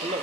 吃肉。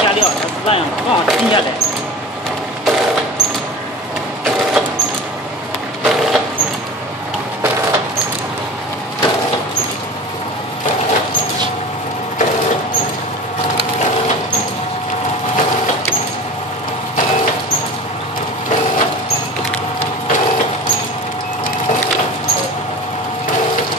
加料，它是这样放停下来。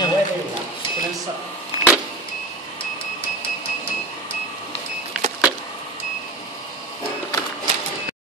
我也有了，不能吃。